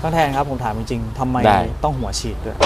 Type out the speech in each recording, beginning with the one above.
ท่านแทนครับผมถามจริงๆทำไมได้ ต้องหัวฉีดด้วย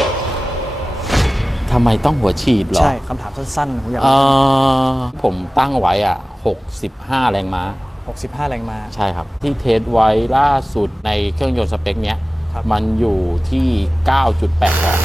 ทำไมต้องหัวฉีดเหรอ ใช่คำถามสั้นๆผมอยากเอ่อผมตั้งไว้อะ 65 แรงม้า 65 แรงม้าใช่ครับ ที่เทสไว้ล่าสุดในเครื่องยนต์สเปคเนี้ย ครับมันอยู่ที่ 9.8แรง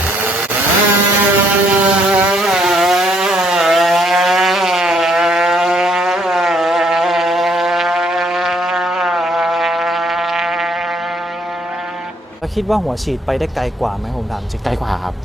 คิดว่าหัวฉีดไปได้ไกลกว่าไหมผมถามจริงใกล้กว่าครับ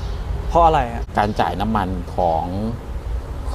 เพราะอะไรฮะ การจ่ายน้ำมันของ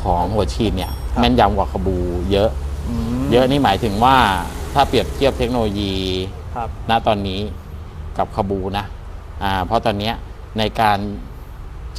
ของหัวฉีดเนี่ยครับ แม่นยำกว่าขบูเยอะมเยอะนี่หมายถึงว่าถ้าเปรียบเทียบเทคโนโลยีครับ ณตอนนี้กับขบูนะอ่าเพราะตอนเนี้ยในการ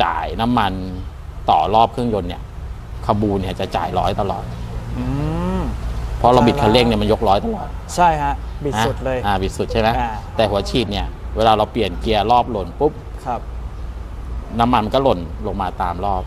จ่ายน้ำมันต่อรอบเครื่องยนต์เนี่ยขบูเนี่ยจะจ่ายร้อยตลอด อืม เพราะเราบิดจ่ายร้อยคันเร่งเนี่ยมันยกร้อยตลอดใช่ฮะ บิดสุดเลย อ่าบิดสุดใช่ไหมอ่า แต่หัวฉีดเนี่ย เวลาเราเปลี่ยนเกียร์รอบหล่นปุ๊บครับ น้ำมันมันก็หล่นลงมาตามรอบ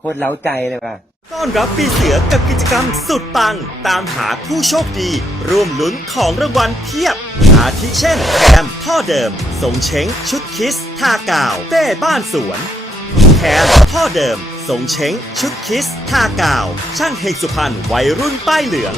โคตรเล้าใจเลยว่ะต้ อนรับปีเสือกับกิจกรรมสุดปัง ตามหาผู้โชคดี ร่วมลุ้นของรางวัลเพียบ อาทิเช่นแคมพ่อเดิมทรงเช้งชุดคิสทากาวเต้บ้านสวนแคมพ่อเดิมทรงเช้งชุดคิสทากาว ช่างเฮงสุพรรณวัยรุ่นป้ายเหลือง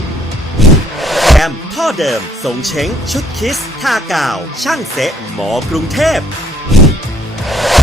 แคมพ่อเดิมทรงเช้งชุดคิสทากาว ช่างเซะหมอกรุงเทพ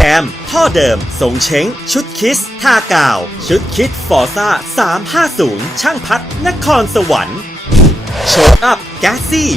คมพ่อเดิมทรงเช้ง ชุดคิสทากาว ชุดคิดฟอร์ซ่า 350 ช่างพัด นครสวรรค์โชว์อัพแกซี่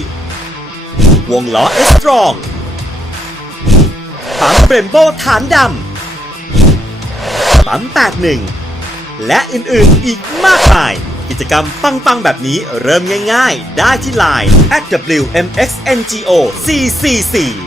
วงล้อเอสตรองปั๊มเบรมโบฐานดำปั๊ม81 และอื่นๆอีกมากมาย กิจกรรมปัง ๆ แบบนี้เริ่มง่าย ๆ ได้ที่ Line @WMXNGO 444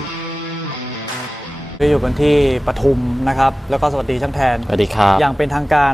อยู่กันที่ปทุมนะครับ แล้วก็สวัสดีช่างแทน สวัสดีครับ อย่างเป็นทางการ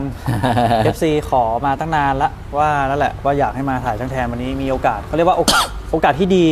FC ขอมาตั้งนานละว่านั่นแหละว่าอยากให้มาถ่ายช่างแทนวันนี้มีโอกาสเขาเรียกว่าโอกาสโอกาสที่ดี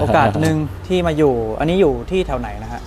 โอกาสหนึ่งที่มาอยู่ อันนี้อยู่ที่แถวไหนนะฮะ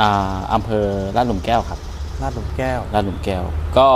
อ่าอำเภอลาดหลุมแก้วครับลาดหลุมแก้วลาดหลุมแก้ว ก็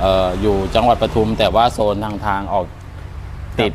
เอ่ออยู่จังหวัดปทุม แต่ว่าโซนทางทางออกติด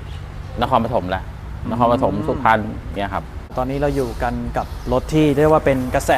นครปฐมแหละนครปฐมสุพรรณเนี่ยครับ ตอนนี้เราอยู่กันกับรถที่เรียกว่าเป็นกระแส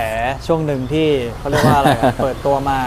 ช่วงหนึ่งที่เขาเรียกว่าอะไรอะเปิดตัวมา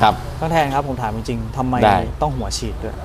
ครับท่านแทนครับผมถามจริงๆทำไมได้ ต้องหัวฉีดด้วย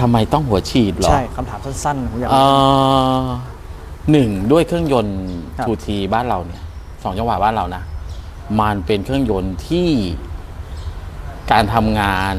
ทำไมต้องหัวฉีดเหรอ ใช่คำถามสั้นๆผมอยาก เอ่อหนึ่งด้วยเครื่องยนต์ครับ ทูทีบ้านเราเนี่ยสองจังหวะบ้านเรานะ มันเป็นเครื่องยนต์ที่การทำงาน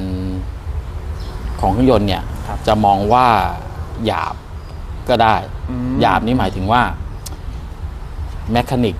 ของเครื่องยนต์เนี่ยครับจะมองว่าหยาบ ก็ได้อืมหยาบนี่หมายถึงว่าแมคานิก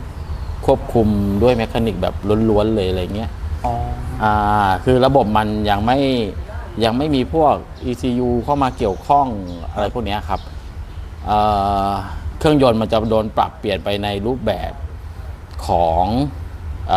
ควบคุมด้วยแมคานิกแบบล้วนๆเลยอะไรเงี้ยอ๋ออ่าคือระบบมันยังไม่ยังไม่มีพวก ECU เข้ามาเกี่ยวข้องอะไรพวกเนี้ยครับเอ่อเครื่องยนต์มันจะโดนปรับเปลี่ยนไปในรูปแบบของเอ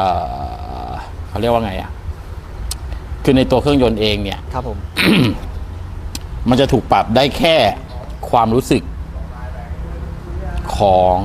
อเขาเรียกว่าไงอะคือในตัวเครื่องยนต์เองเนี่ยครับผมมันจะถูกปรับได้แค่ความรู้สึก ของ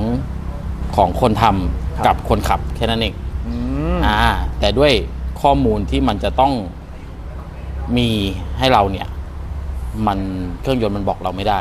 ของคนทำกับคนขับแค่นั้นเองอืมอ่าแต่ด้วยข้อมูลที่มันจะต้องมีให้เราเนี่ย มันเครื่องยนต์มันบอกเราไม่ได้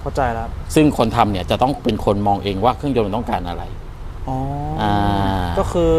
เข้าใจแล้วซึ่งคนทำเนี่ยจะต้องเป็นคนมองเองว่าเครื่องยนต์มันต้องการอะไร อ๋อออ่า ก็คือ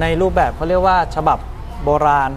ในรูปแบบเขาเรียกว่าฉบับโบราณ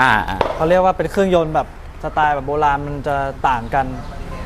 อ่าอ่าเขาเรียกว่าเป็นเครื่องยนต์แบบสไตล์แบบโบราณมันจะต่างกัน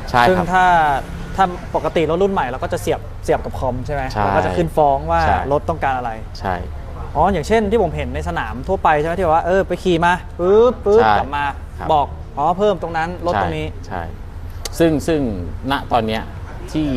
ใช่ซึ่งครับ ถ้า ถ้าปกติรถรุ่นใหม่เราก็จะเสียบเสียบกับคอมใช่ไหมใช่เราก็จะขึ้นฟ้องว่าใช่ รถต้องการอะไร ใช่ อ๋อ อย่างเช่นที่ผมเห็นในสนามทั่วไปใช่ไหมที่บอกว่าเออไปขี่มาปึ๊บปึ๊บใช่กลับมา ครับ บอกอ๋อเพิ่มตรงนั้นลดใช่ตรงนี้ใช่ ซึ่งซึ่งณตอนเนี้ยที่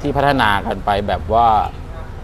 ที่พัฒนากันไปแบบว่า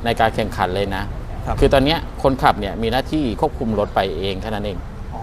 ในการแข่งขันเลยนะ ครับ คือตอนเนี้ยคนขับเนี่ยมีหน้าที่ควบคุมรถไปเองแค่นั้นเอง อ๋อ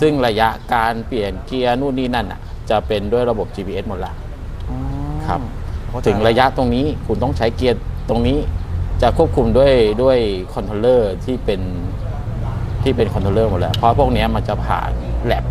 ซึ่งระยะการเปลี่ยนเกียร์นู่นนี่นั่นอะจะเป็นด้วยระบบ GPS หมดละ อ๋อครับเข้าใจ ถึงระยะตรงนี้คุณต้องใช้เกียร์ตรงนี้ จะควบคุมด้วยด้วยคอนโทรลเลอร์ที่เป็นที่เป็นคอนโทรลเลอร์หมดแล้ว เพราะพวกเนี้ยมันจะผ่านแลบ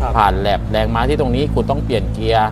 ครับผ่านแลบแรงม้าที่ตรงนี้คุณต้องเปลี่ยนเกียร์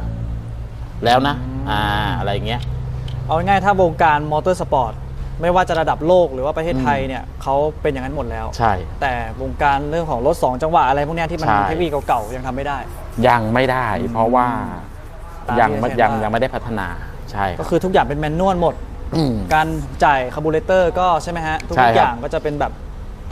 แล้วนะอืมอ่าอะไรอย่างเงี้ย เอาง่ายๆถ้าวงการมอเตอร์สปอร์ตไม่ว่าจะระดับโลกหรือว่าประเทศอืมไทยเนี่ยเขาเป็นอย่างนั้นหมดแล้ว ใช่ แต่วงการเรื่องของรถ 2 จังหวะอะไรพวกเนี้ยที่มันใช่เทคโนโลยีเก่าๆยังทำไม่ได้ ยังไม่ได้ เพราะว่า ตามยังที่ไม่เห็นยังว่ายัยังไม่ได้พัฒนาใช่คก็รับคือทุกอย่างเป็นแมนนวลหมดมการจ่ายคาร์บูเรเตอร์ก็ใช่ไหมฮะ ทุกใช่ครับ อย่างก็จะเป็นแบบ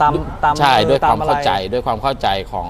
ตามตามใช่ด้วยตความอะไรเข้าใจด้วยความเข้าใจของ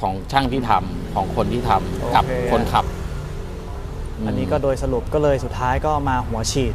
ของช่างที่ทำของคนที่ทำกับโอเคคนขับอันนี้ก็โดยสรุปก็เลยสุดท้ายก็มาหัวฉีด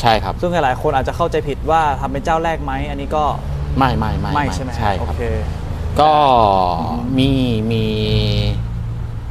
ใช่ครับ ซึ่งหลายๆคนอาจจะเข้าใจผิดว่าทำเป็นเจ้าแรกไหมอันนี้ก็ไม่ไม่ไม่ไม่ใช่ไหมใช่โอครับ เค ก็มีมี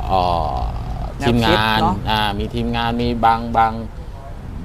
เอ่อแนว ทีมคิดงานเนอะอ่ามีทีมงานมีบางบาง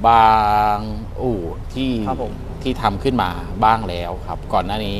บางอู่ที่ครับผม ที่ทำขึ้นมาบ้างแล้วครับ ก่อนหน้านี้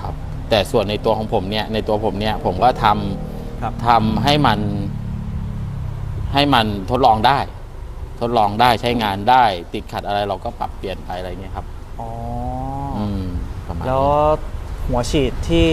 ครับ แต่ส่วนในตัวของผมเนี่ยในตัวผมเนี่ยผมก็ทำครับ ทำให้มันให้มันทดลองได้ ทดลองได้ใช้งานได้ ติดขัดอะไรเราก็ปรับเปลี่ยนไปอะไรเงี้ยครับ อ๋อออืมประมาณแล้วนี้หัวฉีดที่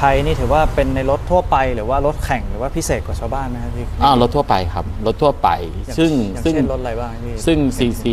ใช้นี่ถือว่าเป็นในรถทั่วไปหรือว่ารถแข่งหรือว่าพิเศษกว่าชาวบ้านไหมครับพี่อ่ารถทั่วไปครับ รถทั่วไปอย่างซึ่งอย่างซึ่งเช่นรถอะไรบ้างพี่ซึ่ง CC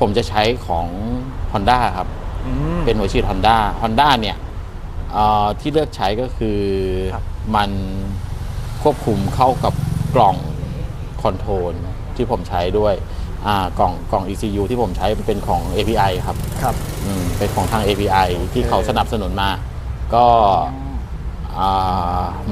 ผมจะใช้ของ Honda ครับ อืม เป็นหัวฉีด Honda Honda เนี่ยเอ่อที่เลือกใช้ก็คือครับ มันควบคุมเข้ากับกล่องคอนโทรลที่ผมใช้ด้วยอ่ากล่องกล่อง ECU ที่ผมใช้เป็นของ API ครับ ครับ อืมเป็นของทาง API ที่เขาสนับสนุนมา ก็อ่า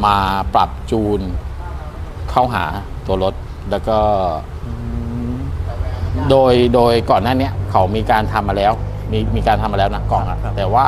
มาปรับจูนเข้าหาตัวรถ แล้วก็ โดยโดยก่อนหน้าเนี้ยเขามีการทำมาแล้ว มีมีการทำมาแล้วนะกล่องอะครับแต่ว่า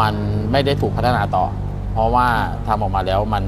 มันไม่ได้ถูกพัฒนาต่อ เพราะว่าทำออกมาแล้วมัน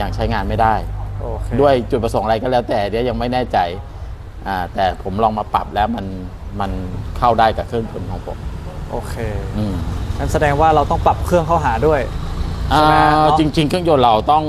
ยังใช้งานไม่ได้โอเคด้วยจุดประสงค์อะไรก็แล้วแต่เดี๋ยวยังไม่แน่ใจอ่าแต่ผมลองมาปรับแล้วมันมันเข้าได้กับเครื่องยนต์ของผม โอเคอืมงั้นแสดงว่าเราต้องปรับเครื่องเข้าหาด้วย ใช่ไหมอ่าเนอะจริง ๆ เครื่องยนต์เราต้อง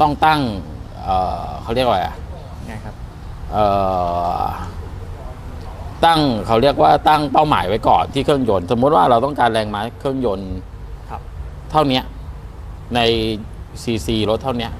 ต้องตั้งเอ่อเขาเรียกว่าอะไรอะไงครับ เอ่อตั้งเขาเรียกว่าตั้งเป้าหมายไว้ก่อนที่เครื่องยนต์สมมติว่าเราต้องการแรงม้าเครื่องยนต์ครับ เท่าเนี้ยในซีซีรถเท่าเนี้ย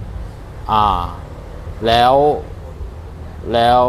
อ่าแล้วแล้ว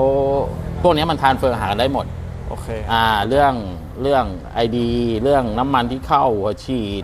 พวกเนี้ยมันทานเฟืองหากันได้หมด โอเค อ่าเรื่องเรื่อง ID เรื่องน้ำมันที่เข้าหัวฉีด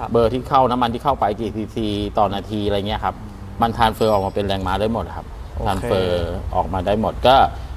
ครับ เบอร์ที่เข้าน้ำมันที่เข้าไปกี่ซีซีต่อนาทีอะไรเงี้ยครับ มันทานเฟอร์ออกมาเป็นแรงม้าได้หมดครับโอเค ทานเฟอร์ออกมาได้หมดก็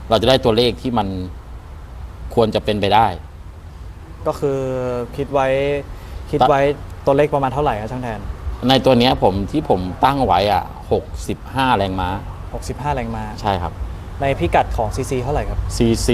เราจะได้ตัวเลขที่มันควรจะเป็นไปได้ ก็คือคิดไว้คิดไว้ตัวเลขประมาณเท่าไหร่ครับช่างแทน ในตัวเนี้ยผมที่ผมตั้งไว้อะ65 แรงม้า 65 แรงม้าใช่ครับ ในพิกัดของ CC เท่าไหร่ครับ CC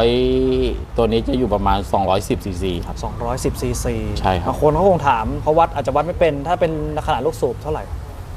200 ตัวนี้จะอยู่ประมาณ 210 CC ครับ 210 cc ใช่ครับ บางคนเขาคงถามเขาวัดอาจจะวัดไม่เป็นถ้าเป็นขนาดลูกสูบเท่าไหร่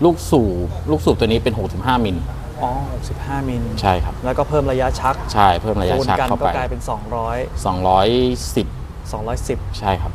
ลูลูกสูบลูกสูบตัวนี้เป็น 65 มิล อ๋อ 65 มิลใช่ครับ แล้วก็เพิ่มระยะชักใช่ เพิ่มระยะคูณชักกันเข้าก็ไป กลายเป็น 200 210 210 ใช่ครับ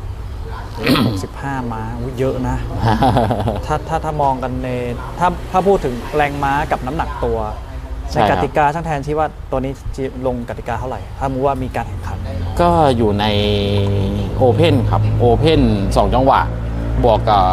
65 ม้าอุ๊ยเยอะนะ ถ้าถ้าถ้ามองกันในถ้าถ้าพูดถึงแรงม้ากับน้ำหนักตัว ใช่ในครักบติกาช่างแทนที่ว่าตัวนี้จะลงกติกาเท่าไหร่ ถ้ามูว่ามีการแข่งขัน ก็อยู่ในโอเพนครับโอเพน2จังหวะ บวกกับ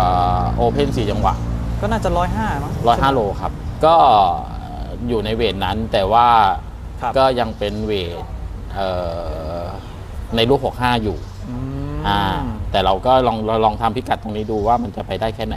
โอเพน4จังหวะ ก็น่าจะ105มั้ง105โลครับ ก็อยู่ในเวทนั้นแต่ว่าครับก็ยังเป็นเวทเอ่อในลูก65อยู่อืมอ่าแต่เราก็ลองเราลองทำพิกัดตรงนี้ดูว่ามันจะไปได้แค่ไหน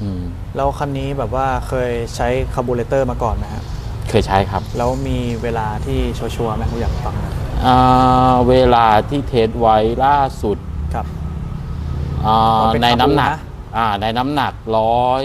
อืมแล้วคันนี้แบบว่าเคยใช้คาร์บูเรเตอร์มาก่อนไหมครับ เคยใช้ครับแล้วมีเวลาที่ชัวร์ๆไหมผมอยากฟังหน่อยอ่าเวลาที่เทสไว้ล่าสุดครับ อ่าอ๋อเป็นในน้ำหนักคาร์บูนะ อ่าในน้ำหนักร้อย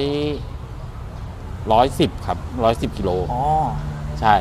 ร้อยสิบครับร้อยสิบกิโลอ๋อใช่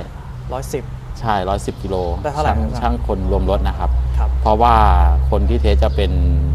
110ใช่ร้อยสิบกิโลได้เท่าไหร่ช่างครับ ช่างคนรวมรถนะครับ ครับ เพราะว่าคนที่เทสจะเป็น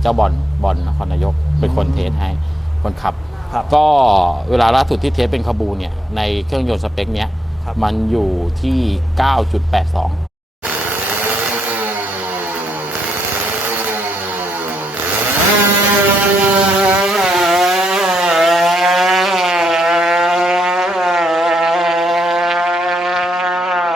เจ้าบอลบอลนครนายกเป็นคนเทสให้คนขับ ครับ ก็เวลาล่าสุดที่เทสเป็นคาบูเนี่ยในเครื่องยนต์สเปคเนี้ยครับ มันอยู่ที่ 9.82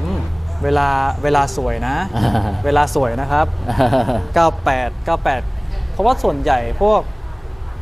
อืมเวลาเวลาสวยนะ เวลาสวยนะครับ 98 98ผราะว่าส่วนใหญ่พวก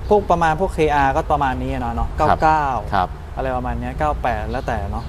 พวกประมาณพวก KR ก็ประมาณนี้อะเนาะเนาะครับ99ครับอะไรประมาณเนี้ย98 แล้วแต่เนาะ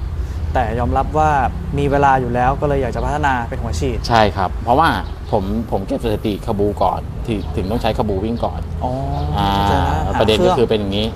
แต่ยอมรับว่ามีเวลาอยู่แล้วก็เลยอยากจะพัฒนาเป็นหัวฉีด ใช่ครับ เพราะว่าผมผมเก็บสถิติขบูก่อนที่ถึงต้องใช้ขบูวิ่งก่อนอ๋ออ่าเข้าใจแล้วหาประเด็นก็งคือเป็นอย่างนี้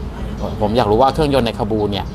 ผมอยากรู้ว่าเครื่องยนต์ในขบูเนี่ย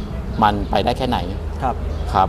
มันไปได้แค่ไหนครับครับ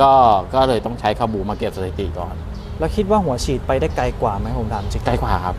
ก็ก็เลยต้องใช้ขบูมาเก็บสถิติก่อน แล้วคิดว่าหัวฉีดไปได้ไกลกว่าไหมผมถามจริงใกล้กว่าครับ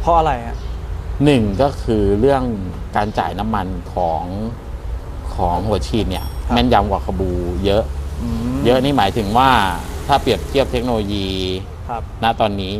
เพราะอะไรฮะ หนึ่งก็คือเรื่องการจ่ายน้ำมันของของหัวฉีดเนี่ย แม่นยำกว่าขบูเยอะมเยอะนี่หมายถึงว่าถ้าเปรียบเทียบเทคโนโลยีครับณตอนนี้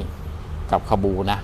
กับขบูนะ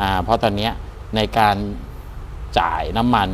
อ่าเพราะตอนเนี้ยในการจ่ายน้ำมัน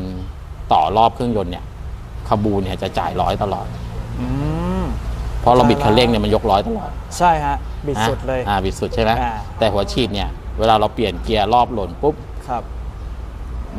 ต่อรอบเครื่องยนต์เนี่ย ขบูเนี่ยจะจ่ายร้อยตลอด อืม เพราะเราบิดใช่คันเร่งแล้วเนี่ยมันยกร้อยตลอดใช่ฮะ บิดนะสุดเลย อ่าบิดสุดใช่ไหมอ่า แต่หัวฉีดเนี่ยเวลาเราเปลี่ยนเกียร์รอบหล่นปุ๊บ ครับ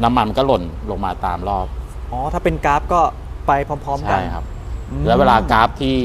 น้ำมันมันก็หล่นลงมาตามรอบอ๋อถ้าเป็นกราฟก็ไปพร้อม ๆ กัใช่นครับ อืมแล้วเวลากราฟที่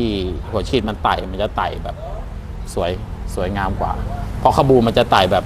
หัวฉีดมันไต่มันจะไต่แบบสวยสวยงามกว่า เพราะขบูมันจะไต่แบบ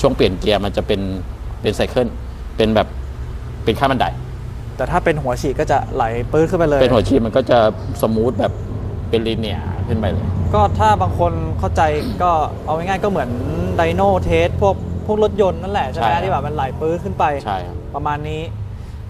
ช่วงเปลี่ยนเกียร์มันจะเป็นเป็นไซเคิลเป็นแบบเป็นขั้นบันได แต่ถ้าเป็นหัวฉีดก็จะไหลปื้ดขึ้นไปเลย เป็นหัวฉีดมันก็จะสมูทแบบเป็นลีเนียร์ขึ้นไปเลย ก็ถ้าบางคนเข้าใจก็เอาง่ายๆก็เหมือนไดโนเทสพวก พวกรถยนต์นั่นแหละใช่ไหมใช่ครับที่แบบมันไหลปื้ดขึ้นไปใช่ครับประมาณนี้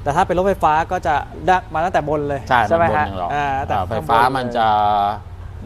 แต่ถ้าเป็นรถไฟฟ้าก็จะดักมาตั้งแต่บนเลยใช่ไหมบนฮะอย่างเราอ่าแต่อ่าไฟฟ้ามันจะ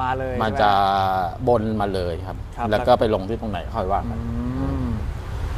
มาเลยมันใช่ไหจะบนมาเลยครับครับ แล้วก็ไปลงที่ตรงไหนค่อยว่ากันอืม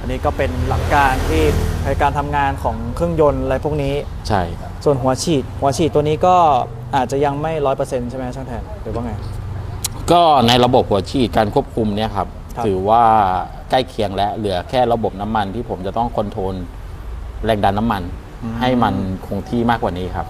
อันนี้ก็เป็นหลักการที่ในการทำงานของเครื่องยนต์อะไรพวกนี้ใช่ครับส่วนหัวฉีด หัวฉีดตัวนี้ก็อาจจะยังไม่ร้อยเปอร์เซ็นต์ใช่ไหมช่างแทนหรือว่าไง ก็ในระบบหัวฉีดการควบคุมเนี่ยครับครับถือว่า ใกล้เคียงแล้ว เหลือแค่ระบบน้ำมันที่ผมจะต้องคอนโทรลแรงดันน้ำมัน ให้มันคงที่มากกว่านี้ครับ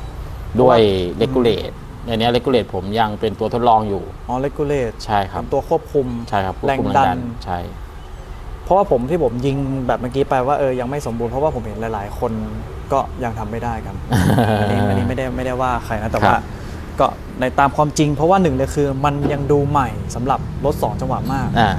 ด้วยเลกูเลตในเนี้เลกูเลตผมยังเป็นตัวทดลองอยู่ อ๋อเลกูเลตใช่ครับตัวควบคุมใช่ครับควบแรงคุมดันใช่เพราะว่าผมที่ผมยิงแบบเมื่อกี้ไปว่าเออยังไม่สมบูรณ์เพราะว่าผมเห็นหลาย ๆ คนก็ยังทำไม่ได้กันอันนี้อันนี้ไม่ได้ไม่ได้ว่าใครนะแต่ว่าครับก็ในตามความจริง เพราะว่าหนึ่งเลยคือ มันยังดูใหม่สำหรับรถสองจังหวะมากอ่า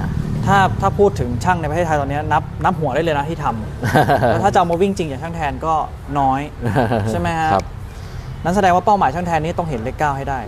ถ้าถ้าพูดถึงช่างในประเทศไทยตอนนี้นับนับหัวได้เลยนะที่ทำแล้วถ้าจะเอามาวิ่งจริงอย่างช่างแทนก็น้อยใช่ไหมฮะครับนั้นแสดงว่าเป้าหมายช่างแทนนี้ต้องเห็นเลขเก้าให้ได้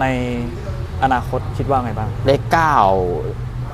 ในอนาคตคิดว่าไงบ้าง เลขเก้า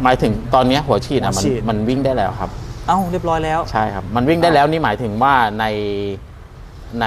หมายถึงตอนเนี้ยหัวฉีดอะหัมัวนฉีดมันวิ่งได้แล้วครับ เอ้าเรียบร้อยแล้วใช่ครับ มันวิ่งได้แล้วนี่หมายถึงว่าในใน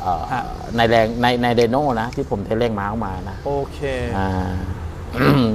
เอ่อฮะในแรงในในเดโนนะ ที่ผมเทเร่งม้าออกมานะ โอเคอ่า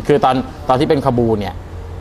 คือตอนตอนที่เป็นขบูเนี่ย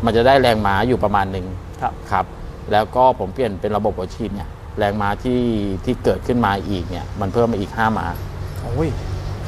มันจะได้แรงม้าอยู่ประมาณหนึ่งครับครับ แล้วก็ผมเปลี่ยนเป็นระบบหัวฉีดเนี่ย แรงม้าที่ที่เกิดขึ้นมาอีกเนี่ย มันเพิ่มมาอีก5ม้าโอ้ย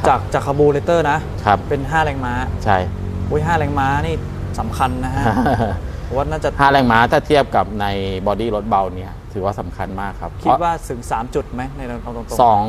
จากจากคาบูเลเตอร์นะครับ เป็น 5 แรงม้า ใช่โอ้ย5แรงม้านี่สำคัญนะฮะผมว่าน่าจะห้าแรงม้าถ้าเทียบกับในบอดี้รถเบาเนี่ยถือว่าสำคัญมากครับ คิดว่าถึง 3 จุดไหมในเอาตรงๆสอง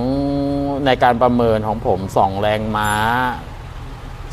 ในการประเมินของผมสองแรงม้า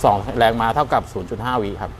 สองแรงม้าเท่ากับ 0.5 วิครับ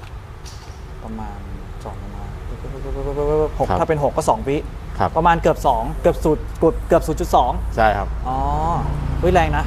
ประมาณ2แรงม้าหกครับ ถ้าเป็น6ก็2วิครับ ประมาณเกือบ2เกือบสุดเกือบเกือบ0.2ใช่ครับ อ๋อเฮ้ยแรงนะ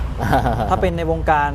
ถ้าเป็นในวงการ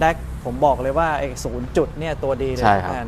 แดกผมบอกเลยว่าไอ้ศูนย์จุดเนี่ยตัวดีเลยใช่ครับแทน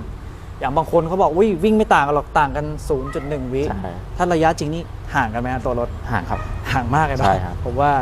อย่างบางคนเขาบอกวิวิ่งไม่ต่างกันหรอกต่างกัน 0.1 วิใช่ ถ้าระยะจริงนี่ห่างกันไหมฮะตัวรถห่างครับ ห่างมากเลยนะใช่ครับ ผมว่า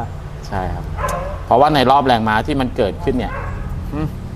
ใช่ครับ เพราะว่าในรอบแรงม้าที่มันเกิดขึ้นเนี่ย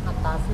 อัตราสิ้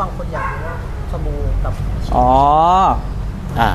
บางคนอยากรู้ว่าขบูกับอ๋ออ่า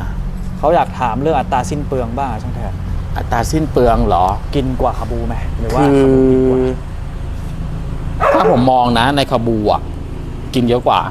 เขาอยากถามเรื่องอัตราสิ้นเปลืองบ้างอะช่างแทนอัตราสิ้นเปลืองเหรอ กินกว่าคาบูไหมหรือว่าคืคาบูกินกว่าถ้าผมมองนะ ในขบูอะกินเยอะกว่า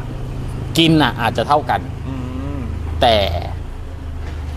กินอะอาจจะเท่ากันอืมแต่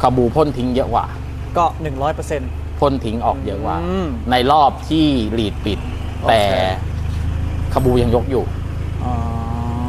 ขบูพ่นทิ้งเยอะกว่า ก็100%พ่นทิ้งออกเยอะกว่าอืมในรอบที่หลีดปิดโอเคแต่ขบูยังยกอยู่อ๋อ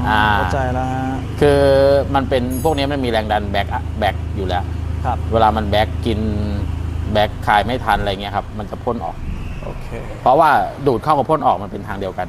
อ่าเข้าใจแล้วฮะคือมันเป็นพวกนี้มันมีแรงดันแบ็กแบ็กอยู่แล้ว ครับ เวลามันแบ็กกินแบ็กคายไม่ทันอะไรเงี้ยครับ มันจะพ่นออก โอเค เพราะว่าดูดเข้ากับพ่นออกมันเป็นทางเดียวกัน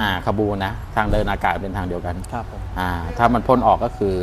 อ่าขบูนะ ทางเดินอากาศเป็นทางเดียวกัน ครับผมอ่า ถ้ามันพ่นออกก็คือ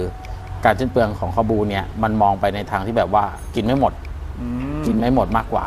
การสิ้นเปลืองของขบูเนี่ย มันมองไปในทางที่แบบว่ากินไม่หมดอืมกินไม่หมดมากกว่า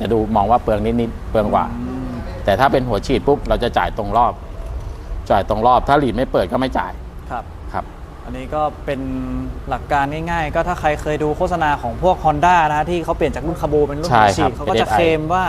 จะดูมองว่าเปลืองนิดๆเปลืองกว่าอืมแต่ถ้าเป็นหัวฉีดปุ๊บเราจะจ่ายตรงรอบ จ่ายตรงรอบ ถ้าหลีดไม่เปิดก็ไม่จ่ายครับ ครับ อันนี้ก็เป็นหลักการง่ายๆ ก็ถ้าใครเคยดูโฆษณาของพวก Honda นะฮะที่เขาเปลี่ยนจากรุ่นคาบูเป็นรุ่นใช่หัวฉีครัดบเขาก็จะ SI เคลมว่า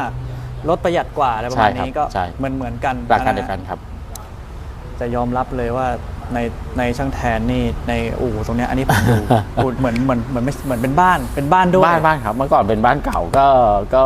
รถประหยัดกว่าอะไรประมาณใช่ครับนี้ก็ใช่ เหมือนเหมือนๆกันหลักการะเดียวกันครับ จะยอมรับเลยว่าในในช่างแทนนี่ในอู่ตรงเนี้ยอันนี้ผมดู อู่เหมือนเหมือนเหมือนไม่เหมือนเป็นบ้านเป็นบ้านด้วย บ้านบ้านครับเมื่อก่อนเป็นบ้านเก่าก็ก็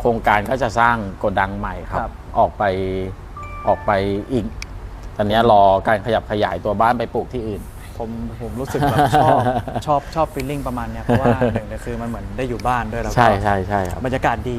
โครงการก็จะสร้างโกดังใหม่ครับครับออกไป ออกไปอีก ตอนนี้รอการขยับขยายตัวบ้านไปปลูกที่อื่น ผมผมรู้สึกแบบชอบ ชอบชอบฟีลลิ่งประมาณเนี้ยเพราะว่าหนึ่งเลยคือมันเหมือนได้อยู่บ้านด้วยแล้วก็ใช่ใช่ใช่ครับบรรยากาศดี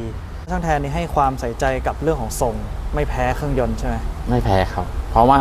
ช่างแทนนี่ให้ความใส่ใจกับเรื่องของทรง ไม่แพ้เครื่องยนต์ใช่ไหมไม่แพ้ครับ เพราะว่า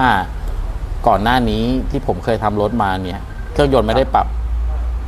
ก่อนหน้านี้ที่ผมเคยทำรถมาเนี่ย เครื่องยนต์ไม่ได้ปรับ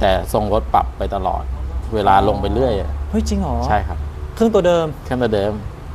แต่ทรงรถปรับไปตลอด เวลาลงไปเรื่อยอะเฮ้ยจริงเหรอใช่ครับ เครื่องตัวเดิมเครื่องเดิม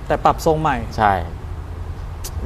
แต่ปรับทรงใหม่ใช่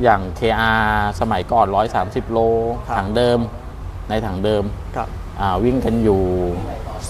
อย่าง KR สมัยก่อน 130 โล ครับ ถังเดิม ในถังเดิมครับ อ่าวิ่งกันอยู่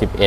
11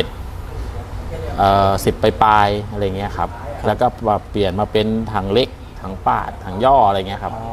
เอ่อ10ปลายๆอะไรเงี้ยครับ แล้วก็มาเปลี่ยนมาเป็นถังเล็ก ถังปาด ถังย่ออะไรเงี้ยครับอ๋อ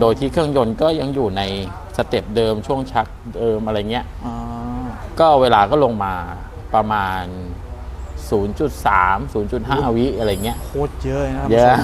โดยที่เครื่องยนต์ก็ยังอยู่ในสเต็ปเดิมช่วงชักเดิมอะไรเงี้ย อ๋อ ก็เวลาก็ลงมาประมาณ 0.3 0.5 วิอะไรเงี้ยโคตรเยอะเลยนะเยอะ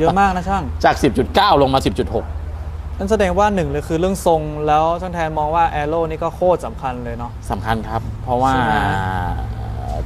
เยอะมากนะช่าง จาก 10.9 ลงมา 10.6 นั่นแสดงว่าหนึ่งเลยคือเรื่องทรงแล้วช่างแทนมองว่าแอโร่นี่ก็โคตรสำคัญเลยเนาะสำคัญครับ เพราะว่าใช่ไหม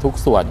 ทุกส่วน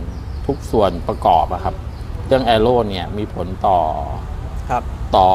ทุกส่วนประกอบอะครับ เรื่องแอโร่เนี่ยมีผลต่อครับต่อ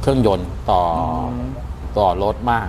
เครื่องยนต์ต่ออมต่อรถมาก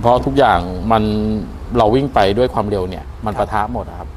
เพราะทุกอย่างมันเราวิ่งไปด้วยความเร็วเนี่ย มันปะทะหมดอะครับ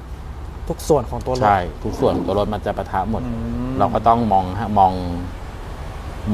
ทุกส่วนของตัวรถ ใช่ ทุกส่วนของตัวรถมันจะปะทะหมด อืม เราก็ต้องมองฮะมอง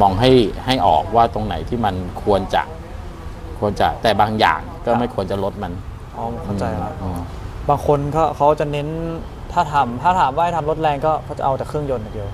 มองให้ให้ออกว่าตรงไหนที่มันควรจะ ควรจะแต่บางอย่างก็ไม่ควรจะลดมันอ๋อเข้าใจแล้วอืม บางคนก็เขาจะเน้นถ้าทำถ้าถามว่าให้ทำรถแรงก็เขาจะเอาแต่เครื่องยนต์อย่างเดียว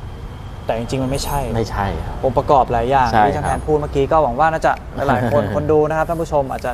แต่จริงๆมันไม่ใช่ ไม่ใช่ครับ องค์ประกอบหลายอย่างใช่ที่ช่างคแทรับนพูดเมื่อกี้ก็หวังว่าน่าจะหลายๆคน คนดูนะครับท่านผู้ชมอาจจะ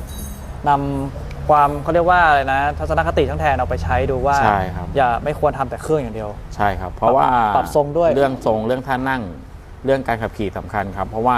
นำ ความเขาเรียกว่าอะไรนะ ทัศนคติช่างแทนเอาไปใช้ดูว่า ใช่ครับ อย่าไม่ควรทำแต่เครื่องอย่างเดียว ใช่ครับ เพราะว่าปรับทรงด้วย เรื่องทรงเรื่องท่านั่ง เรื่องการขับขี่สำคัญครับ เพราะว่า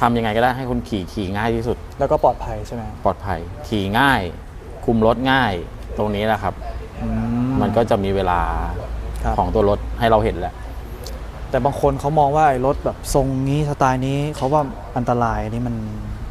ทำยังไงก็ได้ให้คุณขี่ขี่ง่ายที่สุดแล้วก็ปลอดภัยใช่ไหมปลอดภัย ขี่ง่าย คุมรถง่าย ตรงนี้แหละครับ อืมันก็จะมีเวลาครับ ของตัวรถให้เราเห็นแหละ แต่บางคนเขามองว่าไอ้รถแบบทรงนี้สไตล์นี้เขาว่าอันตรายนี่มัน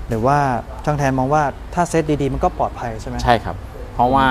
หรือว่าช่างแทนมองว่าถ้าเซตดีๆ มันก็ปลอดภัยใช่ไหมใช่ครับ เพราะว่า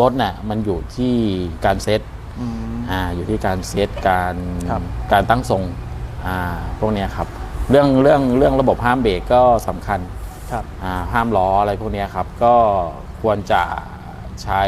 รถเนี่ยมันอยู่ที่การเซตอืม อ่าอยู่ที่การเซตการครับ การตั้งทรงอ่าพวกเนี้ยครับเรื่องเรื่องเรื่องระบบห้ามเบรกก็สำคัญครับ อ่าห้ามล้ออะไรพวกเนี้ยครับ ก็ควรจะใช้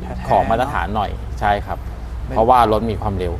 แท้ๆของมาตรฐานหน่อยใช่ครับ ไม่ เพราะว่ารถมีความเร็ว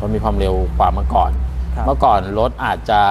รถมีความเร็วกว่าเมื่อก่อน ครับ เมื่อก่อนรถอาจจะ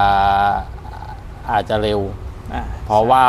อาจจะเร็ว อ่าเพราะว่า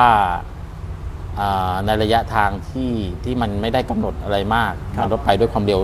อ่าในระยะทางที่ที่มันไม่ได้กำหนดอะไรมากครับ มันรถไปด้วยความเร็ว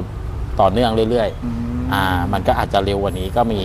ต่อเนื่องเรื่อยอืมๆอ่ามันก็อาจจะเร็วกว่านี้ก็มี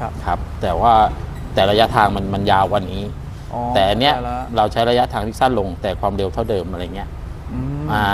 ครับครับ แต่ว่าแต่ระยะทางมันมันยาวกว่านี้ อ๋อแต่อันเนี้ยได้แล้วเราใช้ระยะทางที่สั้นลง แต่ความเร็วเท่าเดิมอะไรเงี้ยอืมอ่า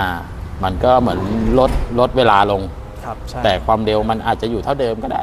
มันก็เหมือนลดลดเวลาลง ครับใช่แต่ความเร็วมันอาจจะอยู่เท่าเดิมก็ได้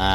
อ่า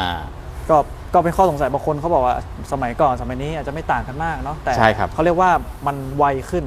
ก็ ก็เป็นข้อสงสัยบางคนเขาบอกว่าสมัยก่อนสมัยนี้อาจจะไม่ต่างกันมากเนาะแต่ใช่ครับเขาเรียกว่ามันไวขึ้น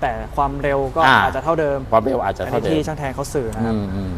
แต่ความเร็วก็อ่า อาจจะเท่าเดิมความเร็วอาจจะอันเท่านี้เดิที่มช่างแทนเขาสื่อนะคอืรับมอืม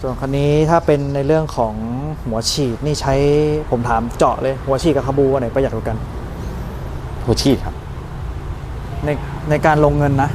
ส่วนคันนี้ถ้าเป็นในเรื่องของหัวฉีดนี่ใช้ผมถามเจาะเลยหัวฉีดกับคาบูอันไหนประหยัดกว่ากัน หัวฉีดครับ ในในการลงเงินนะ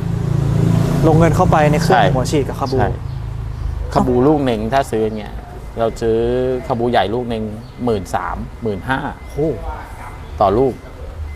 ลงเงินเข้าไปในเครื่องใช่ หัวฉีดกับคาบู ใช่ขบูลูกหนึ่งถ้าซื้อเนี่ย เราซื้อขบูใหญ่ลูกหนึ่งหมื่นสามหมื่นห้าโอ้ต่อลูก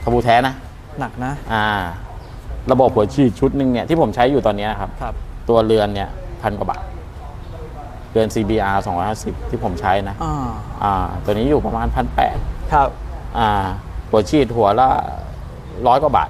ขบูแท้นะ หนักนะ อ่า ระบบหัวฉีดชุดหนึ่งเนี่ยที่ผมใช้อยู่ตอนเนี้ยครับ ครับ ตัวเรือนเนี่ยพันกว่าบาท เรือน CBR 250 ที่ผมใช้นะ อ่า อ่า ตัวนี้อยู่ประมาณพันแปดครับ อ่า หัวฉีดหัวละร้อยกว่าบาท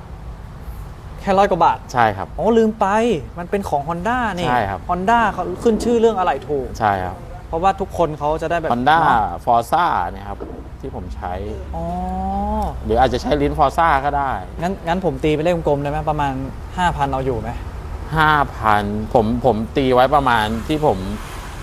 แค่ร้อยกว่าบาท ใช่ครับ อ๋อลืมไป มันเป็นของ Honda นี่ ใช่ครับ Honda เขาขึ้นชื่อเรื่องอะไรถูก ใช่ครับ เพราะว่าทุกคนเขาจะได้แบบ Honda เนาะ Forza เนี่ยครับที่ผมใช้ อ๋อ หรืออาจจะใช้ลิ้น Forza ก็ได้ งั้นงั้นผมตีเป็นเลขกลมๆได้ไหมประมาณ 5,000 เอาอยู่ไหมห้าพันผมผมตีไว้ประมาณที่ผม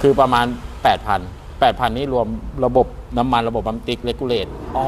คือประมาณแปดพันแปดพันนี่รวมระบบน้ำมันระบบบัมติกเลกูเลตอ๋อ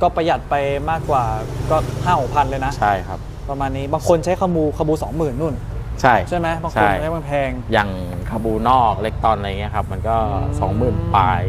ก็ประหยัดไปมากกว่าก็ห้าหกพันเลยนะ ใช่ครับอประมาณนี้บางคนใช้คาบูคาบูสองหมื่นนู่น ใช่ใช่ไหมบางคนใช่ใช้แพง อย่างคาบูนอกเล็กตอนอะไรเงี้ยครับ มันก็สองหมื่นปลาย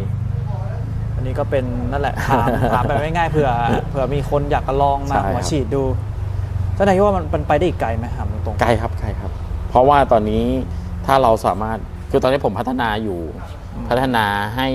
ๆอันนี้ก็เป็นนั่นแหละถามถามแบบง่ายๆเผื่อเผื่อมีคนอยากจะลองมาใช่หัวครับฉีดดูเจ้านายว่ามันมันไปได้อีกไกลไหมถามตรงๆใกล้ครับใกล้ครับ เพราะว่าตอนนี้ถ้าเราสามารถคือตอนนี้ผมพัฒนาอยู่พัฒนาให้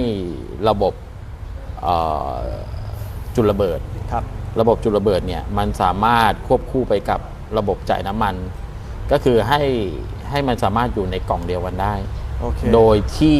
ระบบเอ่อจุลระเบิด ครับ ระบบจุลระเบิดเนี่ยมันสามารถควบคู่ไปกับระบบจ่ายน้ำมัน ก็คือให้ให้มันสามารถอยู่ในกล่องเดียวกันได้ โอเคโดยที่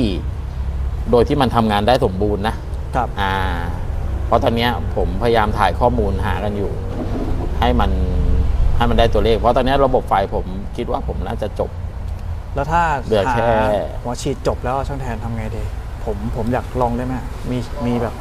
โดยที่มันทำงานได้สมบูรณ์นะ ครับ อ่า เพราะตอนเนี้ยผมพยายามถ่ายข้อมูลหากันอยู่ ให้มันให้มันได้ตัวเลข เพราะตอนเนี้ยระบบไฟผมคิดว่าผมน่าจะจบ แล้วถ้าเหลือแค่ หาหัวฉีดจบแล้วช่างแทนทำไงดี ผมผมอยากลองได้ไหมมีมีแบบ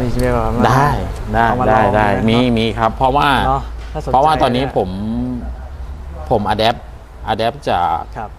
มีแบบว่า ได้ได้เอามาลได้องได้หมีมีครับ เพราะว่า เนาะถ้าสนใจเพราะว่าตอนนี้เยผม ผมอัดแอปอัดแอปจากครับ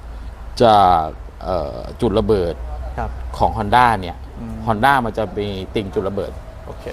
จากเอ่อจุดระเบิดครับ ของ Honda เนี่ย อืม Honda มันจะมีติ่งจุดระเบิดโอเค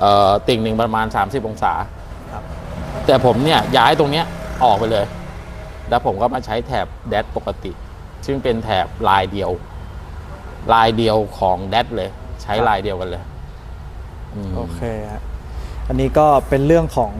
เอ่อติ่งหนึ่งประมาณ 30 องศา ครับ แต่ผมเนี่ยย้ายตรงเนี้ยออกไปเลย แล้วผมก็มาใช้แถบแดดปกติ ซึ่งเป็นแถบลายเดียว ลายเดียวของแดดเลย ใช้ลายเดียวกันเลยมโอเคฮะอันนี้ก็เป็นเรื่องของ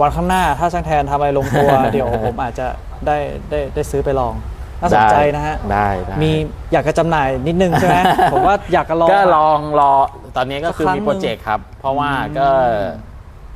วันข้างหน้าถ้าช่างแทนทำอะไรลงตัว เดี๋ยวผมอาจจะได้ได้ได้ซื้อไปลองน่าสนใจนะฮะ ได้ได้มีอยากจะจำหน่ายนิดนึงใช่ไหม ผมว่าอยากจะลอง ก็ลองรอตอนนี้ก็คือสักครั้งมีโปรเจกต์ครับ เพราะว่าก็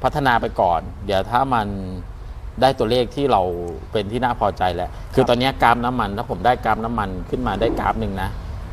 พัฒนาไปก่อน เดี๋ยวถ้ามันได้ตัวเลขที่เราเป็นที่น่าพอใจแล้ว คือตอนนี้กรามน้ำมันถ้าผมได้กรามน้ำมันขึ้นมาได้กรามหนึ่งนะ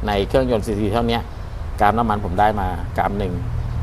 ในเครื่องยนต์ซีซีเท่าเนี้ยกรามน้ำมันผมได้มากรามหนึ่ง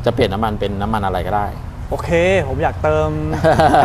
จะเปลี่ยนน้ำมันเป็นน้ำมันอะไรก็ได้ โอเค ผมอยากเติม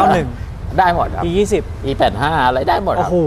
91 ได้หมดครับ E20 E85 อะไรได้หมดคโอ้รับ โห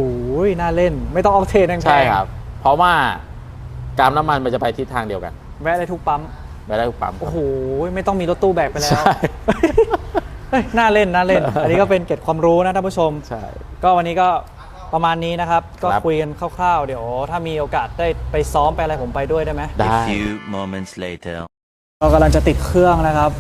น่าเล่น ไม่ต้องออกเทนแพงๆใช่ครับ เพราะว่ากรามน้ำมันมันจะไปทิศทางเดียวกันแวะได้ทุกปั๊ม ไปได้ทุกปั๊มครับ โอ้โห ไม่ต้องมีรถตู้แบกไปแล้วใช่ เฮ้ยน่าเล่น น่าเล่น อันนี้ก็เป็นเกร็ดความรู้นะท่านผู้ชม ใช่ ก็วันนี้ก็ประมาณนี้นะครับ ก็ครับ คุยกันคร่าวๆ เดี๋ยวถ้ามีโอกาสได้ไปซ้อมไปอะไรผมไปด้วยได้ไหมได้ few moments later. เรากำลังจะติดเครื่องนะครับ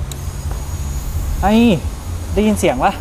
ไอ้ได้ยินเสียงปะ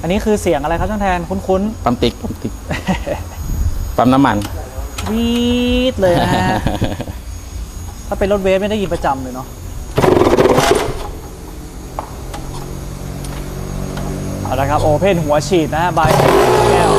อันนี้คือเสียงอะไรครับช่างแทนคุ้นปั๊มติ๊กปั๊มติ๊กปั๊มน้ำมัน ๆวีดเลยนะฮะ ถ้าเป็นรถเวฟไม่ได้ยินประจำเลยเนาะเอาละครับโอเพนหัวฉีดนะฮะบายแก้ว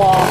วอล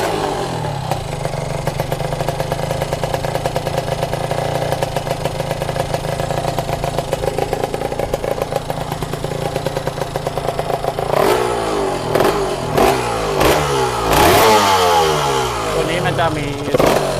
ตัวนี้มันจะมี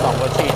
สองหัวฉีด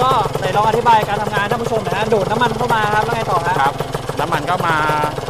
ก็ไหนลองอธิบายการทำงานให้ท่านผู้ชมหนะฮะดูดน้ำมันเข้ามาครับ แล้วไงต่อฮะ ครับ น้ำมันก็มา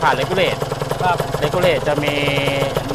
ผ่านเลกูเลต ครับเลกูเลตจะมี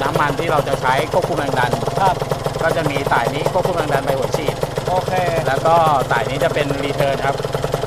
น้ำมันที่เราจะใช้ควบคุมแรงดัน ครับก็จะมีสายนี้ควบคุมแรงดันไปหัวฉีด โอเค แล้วก็สายนี้จะเป็นรีเทิร์นครับ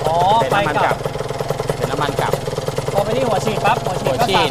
อ๋อเป็นไปน้ำมันกกลัลับบเป็นน้ำมันกลับ พอไปที่หัวฉีดปั๊บหัวฉีหัดวก็ฉีสั่ดง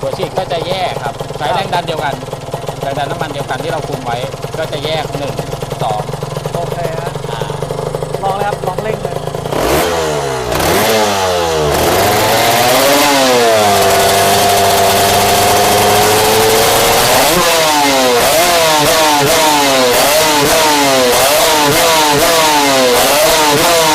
หัวฉีดก็จะแยกครับ ใช้ครับแรงดันเดียวกันแรงดันน้ำมันเดียวกันที่เราคุมไว้ก็จะแยกหนึ่งสองโอเคฮะอ่าลองเลยครับลองเร่งเลย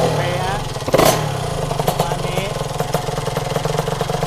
โอเคฮะประมาณนี้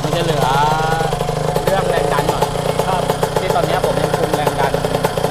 มันจะเหลือเรื่องแรงดันหน่อย ครับ ที่ตอนนี้ผมยังคุมแรงดัน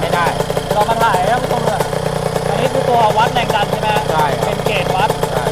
ไม่ได้ เรามาถ่ายให้ท่านผู้ชมเลยอันนี้คือตัววัดแรงดันใช่ไหม ใช่ครับ เป็นเกจวัด ใช่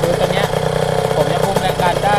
คือตอนเนี้ยผมยังคุมแรงดันได้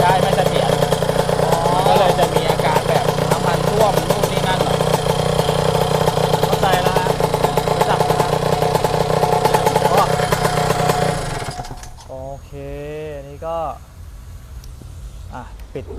ได้ไม่เสถียรมันก็เลยจะมีอาการแบบน้ำมันท่วมนู่นนี่นั่นหน่อย เข้าใจแล้ว อะ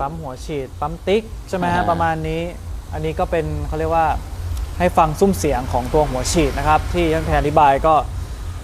ปิดปั๊มหัวฉีด ปั๊มติ๊กใช่ไหมฮะอ่า ประมาณนี้ อันนี้ก็เป็นเขาเรียกว่าให้ฟังซุ้มเสียงของตัวหัวฉีดนะครับ ที่ท่านแทนอธิบายก็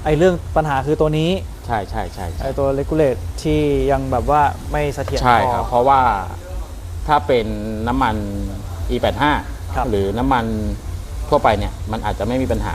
ไอเรื่องปัญหาคือตัวนี้ใช่ใช่ใช่ไอใช่ตัวเลกูเลตที่ยังแบบว่าไม่เสถียรใช่พอครับ เพราะว่าถ้าเป็นน้ำมัน E85 ครับ หรือน้ำมันทั่วไปเนี่ย มันอาจจะไม่มีปัญหา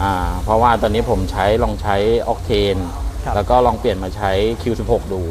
อ่าเพราะว่าตอนนี้ผมใช้ลองใช้ออกเทน ครับแล้วก็ลองเปลี่ยนมาใช้ Q16 ดู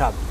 ครับอ่า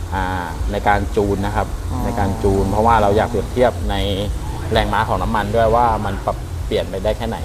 ในการจูนนะครับอ๋อในการจูน เพราะว่าเราอยากเปรียบเทียบในแรงม้าของน้ำมันด้วยว่ามันปรับเปลี่ยนไปได้แค่ไหน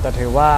แต่ถือว่า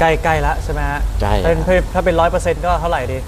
ใกล้ๆแล้วใช่ไหมฮะใช่ถ้าเป็นถ้าเป็นร้อยเปอร์เซ็นต์ก็เท่าไหร่ดี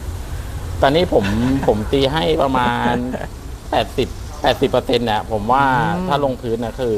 ตอนนี้ผม ผมตีให้ประมาณ 80 80เปอร์เซ็นต์เนี่ยผมว่าอืม ถ้าลงพื้นนะคือ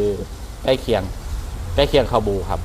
ใกล้เคียงใกล้เคียงคาบูครับ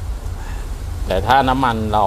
แต่ถ้าน้ำมันเรา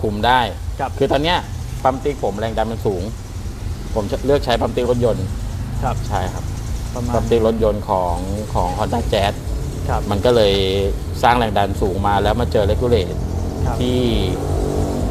คุมได้ครับ คือตอนเนี้ยปั๊มติ๊กผมแรงดันมันสูง ผมจะเลือกใช้ปั๊มติ๊กรถยนต์ครับใช่ครับประมาณปั๊มติ๊กรถยนต์ของของ Honda Jazz ครับ มันก็เลยสร้างแรงดันสูงมาแล้วมาเจอเลกูเลตครับ ที่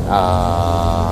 เอ่อ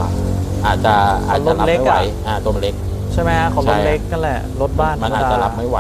อาจจะอาจจะรับรถเล็กไม่ไหวอะอ่าตัวมันเล็ก ใช่ไหมฮะของรใช่ ถเล็กนั่นแหละรถบ้านมันธรรอาจดจะรับไม่ไหว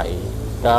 ก็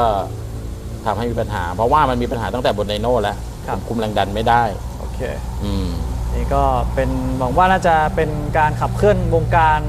ทำให้มีปัญหา เพราะว่ามันมีปัญหาตั้งแต่บนไดโน่แล้วครับผมคุมแรงดันไม่ได้ โอเค อืม นี่ก็เป็นหวังว่าน่าจะเป็นการขับเคลื่อนวงการ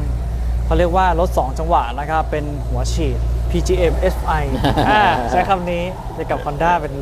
เขาเรียกว่ารถ 2 จังหวะนะครับ เป็นหัวฉีด PGM FI อ่าใช้คำนี้เดียวกับ Honda เป็น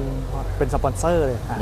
เป็นสปอนเซอร์เลยอะ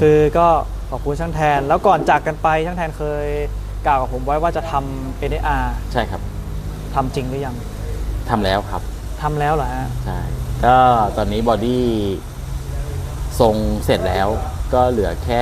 คือก็ขอบคุณช่างแทน แล้วก่อนจากกันไปช่างแทนเคยกล่าวกับผมไว้ว่าจะทำ NAR ใช่ครับทำจริงหรือยังทำแล้วครับทำแล้วเหรอฮะใช่ก็ตอนนี้บอดี้ทรงเสร็จแล้วก็เหลือแค่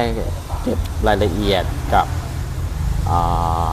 เก็บรายละเอียดกับอ่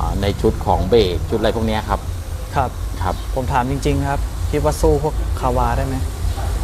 าในชุดของเบรกชุดอะไรพวกเนี้ยครับ ครับ ครับ ผมถามจริง ๆ ครับ คิดว่าสู้พวกคาวาได้ไหม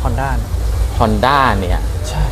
Honda เนี่ย Honda เนี่ย ใช่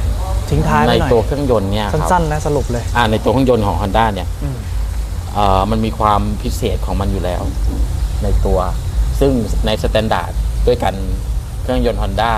ทิ้งท้ายในไว้หน่อยตัวเครื่องยนต์เนี่ยครับสั้นๆนะสรุปเลย อ่าในตัวเครื่องยนต์ของ Honda เนี่ยอืม เอ่อมันมีความพิเศษของมันอยู่แล้ว ในตัว ซึ่งในสแตนดาร์ดด้วยกันเครื่องยนต์ Honda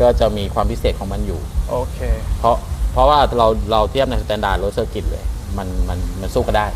ก็จะมีความพิเศษของมันอยู่ โอเค เพราะเพราะว่าเราเราเทียบในสแตนดาร์ดรถเซอร์กิตเลย มันมันมันสู้กันได้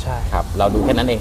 ใช่ครับเราดูแค่นั้นเอง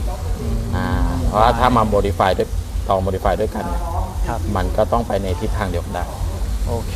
อ่าเพราะว่าถ้ามาโมดิฟายด้วยลองโมดิฟายด้วยกันเนี่ยครับมันก็ต้องไปในทิศทางเดียวกันได้ โอเค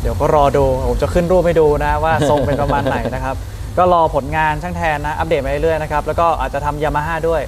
เดี๋ยวก็รอดู ผมจะขึ้นรูปให้ดูนะว่าทรงเป็นประมาณไหนนะครับ ก็รอผลงานช่างแทนนะ อัปเดตมาเรื่อยๆนะครับ แล้วก็อาจจะทำยามาฮ่าด้วย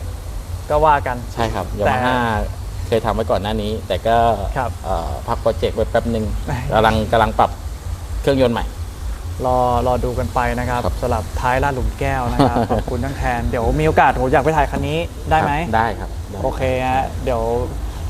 ก็ว่ากัน ใช่ครับยาแต่มาฮ่าเคยทำไว้ก่อนหน้านี้ แต่ก็ครับ เอ่อพักโปรเจกต์ไว้แป๊บหนึ่งไม่กำลังกำลังปรับเครื่องยนต์ใหม่ รอรอดูกันไปนะครับครับสำหรับท้ายลาดหลุมแก้วนะครับขอบคุณช่างแทนเดี๋ยวมีโอกาสผมอยากไปถ่ายคันนี้ได้ไหมครับได้ครับได้โอเคฮะเดี๋ยว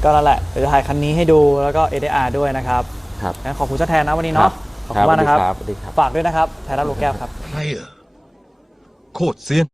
ก็นั่นแหละเดี๋ยวจะถ่ายคันนี้ให้ดูแล้วก็ ADR ด้วยนะครับครับงั้นขอบคุณช่างแทนนะวันนี้เนาะขอบคุณมากนะครับสวัสดีครับฝากด้วยนะครับไทยรัฐหลุมแก้วครับใครเหรอโคตรเซียน